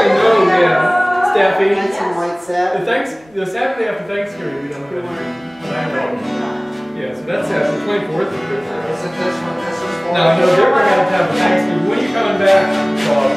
say no, yeah. Staffing. And some white The thanks, the Saturday after Thanksgiving, we don't have anything. I know. Yeah, so that's Saturday, twenty-fourth. Isn't this what this is for? No, no, they're gonna have Thanksgiving. When are you coming back, Bob?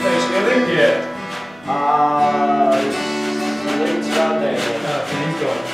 Thanksgiving? Yeah. Uh, late Sunday. Uh, so he's gone.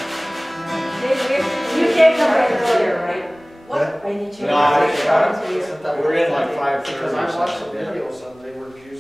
You can't come back earlier, right? What? I need you. No, I- Isn't We're in like what- five thirty. Because I watched the videos and they were using.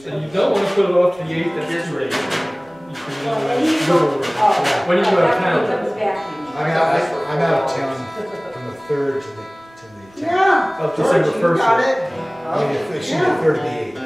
And you don't wanna put it off to the eighth, that's too late. You can, uh, when you go go- over it. oh, When you out of after he town. I'm out, I'm out of town from the third to the, to the tenth. Yeah. Up December George, you first. got it. I mean, it should be the third to the eighth. So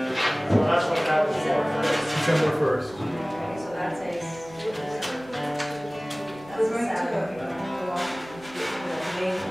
that's what that was for. December first. Okay, so that's a. We're going to go.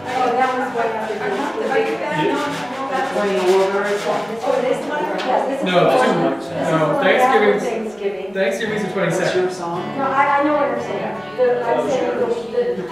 Oh, that was what I was doing. Are you back? No, no, that's. Order. Oh, this one? Yes, this is. No, the it's two- this is no, the one after Thanksgiving. Thanksgiving's the What's twenty-second. your song? No, I, I know what you're saying. The, I'm saying the, the,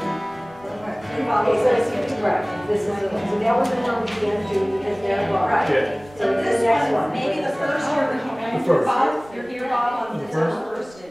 okay, so it's, right, this is the, so that was the one we can't do because they're gone. Right. Yeah. So So this next one, one. maybe the first or The first. Bob, you're here, Bob, on The December first.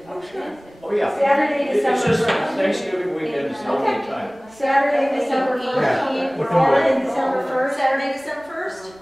Oh, yeah. Saturday, It's December just first. Thanksgiving weekend is the only time. Saturday, December Yeah. first, What Friday, number? December first. Saturday, December first?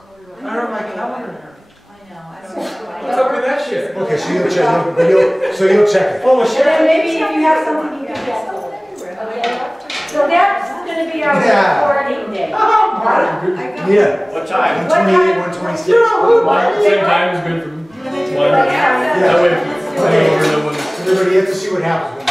I don't have my calendar here. I know, I don't know. What's up with that shit? Okay, so you'll check, you'll- but you'll, so you'll check it. Oh, Full of And shit. then maybe if you have something you can get for it. Okay? So that's gonna be our Yeah. recording day. Oh, I got- Yeah. What time? One twenty-eight, one twenty-six. One, same time is good for me. One. Yeah. That way, if you Okay. over, no one. Everybody, you have to see what happens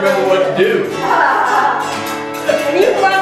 remember what to do.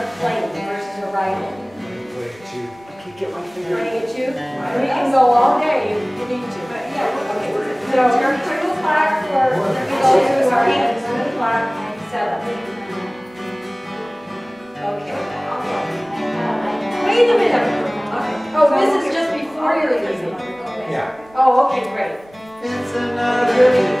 Yeah. Oh, okay, great. It's another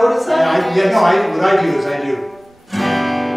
you ever notice Yeah, that? I, yeah, no, I, what I do is I do.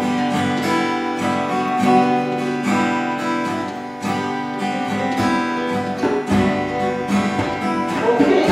Okay.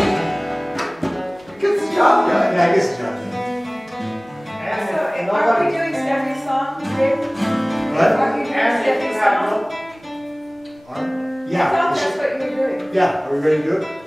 Gets job done. Yeah, I guess it's not. So, are we doing every song, Rick? What? Are you doing And if every you have song? Are- I Yeah. thought that's what you were doing. Yeah, are we ready to do it?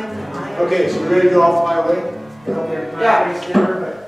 Okay, so we're ready to go off highway? Yeah.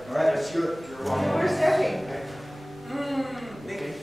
All right, let's do it. We're surfing. Hmm, okay.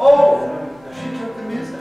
Oh, she took the music.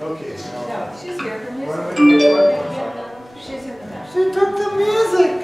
Okay, so. No, she's here for music. She's in the back. She took the music.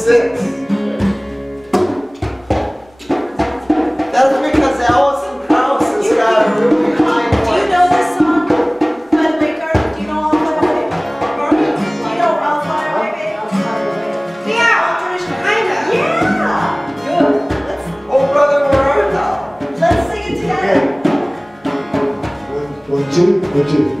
Two or?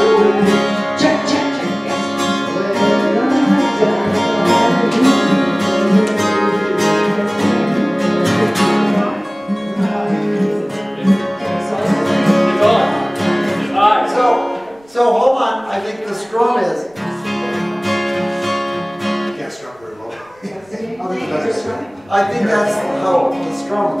I think that's how it's strong.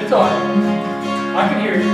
It's all right. I can hear you.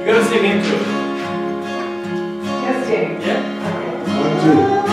You gotta sing into it. Yes, James. Yeah? One, two.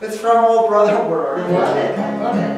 It's from O Brother Where. Love it. I love it.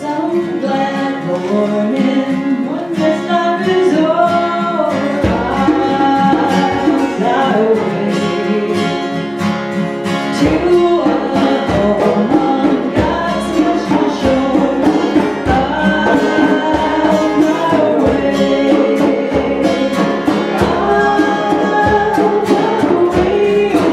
Some glad morning just is resort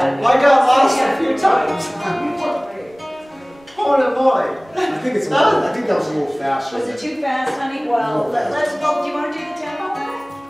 I got lost a few times. oh boy. I think it's a little, I think that was a little fast. Was it too fast, honey? Well, let, us well, do you want to do the tempo?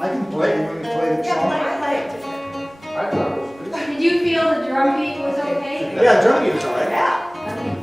I can play it. We can play the song. Yeah, play it. Play it. I thought it was pretty Did you feel the drum beat was okay? Yeah, drum beat was all right. Yeah. Okay.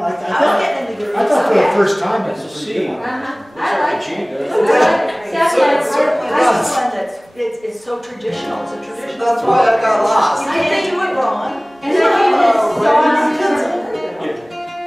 No, I, I I was thought, getting in the groove. I thought for the first time it That's a was a C. pretty good one. Uh-huh, I It's like like it. does It's good. Except So that it's certainly I- This is one that's, it's, it's so traditional, it's a traditional. That's why I've got lost. You can't do it wrong. And I think this Oh, song,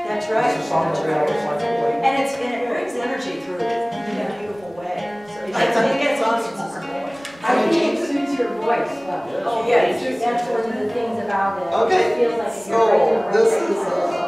That's It's right. a song that we like. And it's, and it brings energy through it in a beautiful way. So it gets, it audiences going. I think it suits your voice well. Yes. Oh, yeah, That's one of the things about it. Okay, It feels like so you're breaking a this record, is,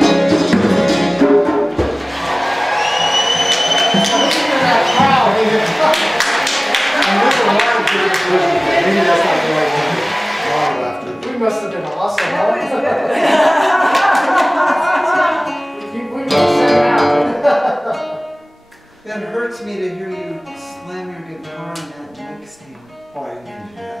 It hurts me to hear you slam your guitar on that nightstand. Oh, I didn't do that.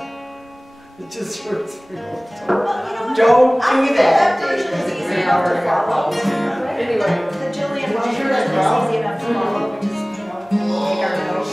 It just hurts me all the time. Don't do that. That version is easy enough to follow. Anyway. The Gillian version is easy enough to follow. We just, you know, make our notes.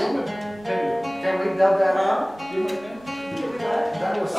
Oh, can we dub that out? Can we That was the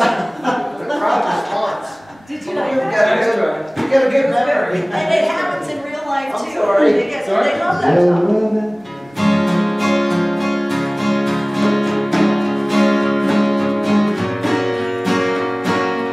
crowd response. Did you know? You got a good memory. And it happens in real life I'm too. sorry. They get, Sorry. they love that song.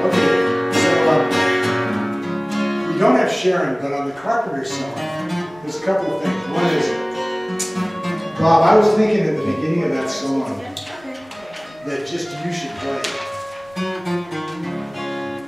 Okay, so, uh, we don't have Sharon, but on the Carpenter song, there's a couple of things. One is, Bob, I was thinking at the beginning of that song that just you should play.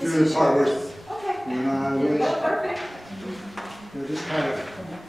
Through the part where, Okay. when I was, Perfect. You kind of.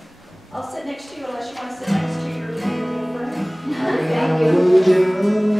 I'll sit next to you unless you want to sit next to your little friend. Thank you.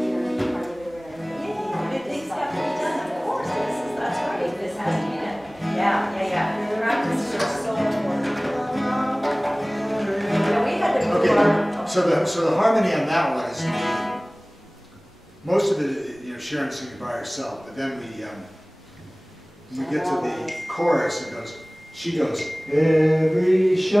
Chorus, it goes, she goes, every sha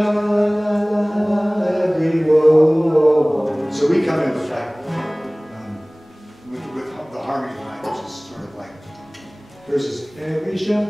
every whoa. So we come in with that, um, with, with the harmony line, which is sort of like, hers is every sha,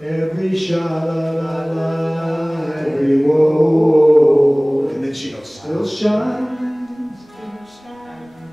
every sha la la la, every whoa. And then she goes, still shines,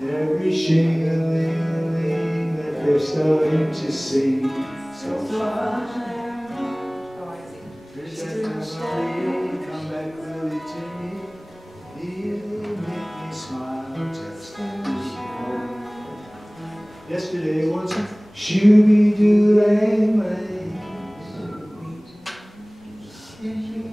every shing-a-ling-a-ling that they're starting to see. Yesterday once, shooby lang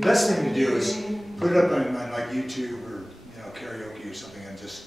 Best thing to do is put it up on, on like YouTube or, you know, karaoke or something and just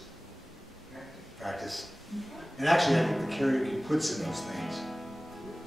practice. And actually, I think the karaoke puts in those things,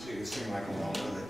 so you can sing like along with it.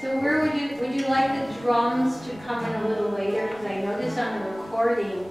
So where would you, would you like the drums to come in a little later? Because I noticed on the recording,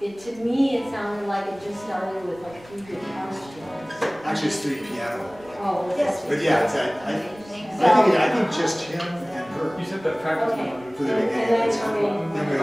it, to me, it sounded like it just started with like three guitar strings. Actually, it's three piano. Oh, Yes. But yeah, it's, I, I, I think, I think just him and her. You said that practice Okay. For the And beginning, then, that's I mean, Then we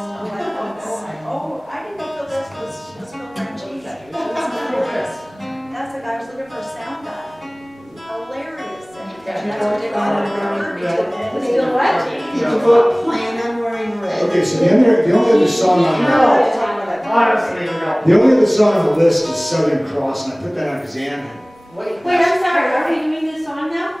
what? People go playing and wearing red. Okay, so the other, the only other song on the, Honestly, no. the only other song on the list is Southern Cross, and I put that on because Ann Wait. Wait, I'm sorry, are we doing this song now?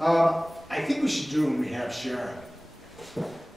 Uh, I think we should do it when we have Sharon.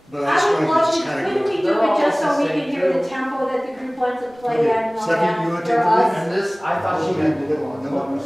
But I I would want love to to, just kind couldn't we do it just so we same can hear the tempo that the group wants to play Okay, at and all Stephanie, that you wanna for take the lead? us? And this, I thought she We'll had. do a little on the one.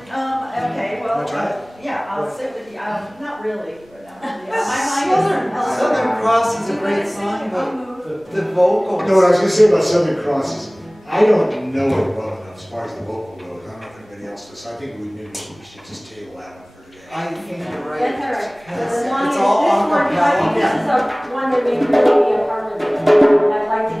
Um, okay, well, Wanna try it? uh, yeah, I'll sit with you, um, not really, but, yeah, my mind is. Southern Cross is a great song, but the vocals. No, what I was gonna say about Southern Cross is, I don't know it well enough as far as the vocal goes. I don't know if anybody else does. I think we maybe we should just table that one for today. I think you're right. That's all right. As long as It's this all one, I think this is a, one that may really be a part of it. I'd like to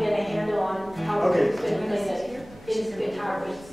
get a handle on how Okay. it's going to play. It's guitar based.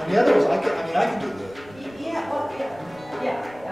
And the other ones, I can, I mean, I can do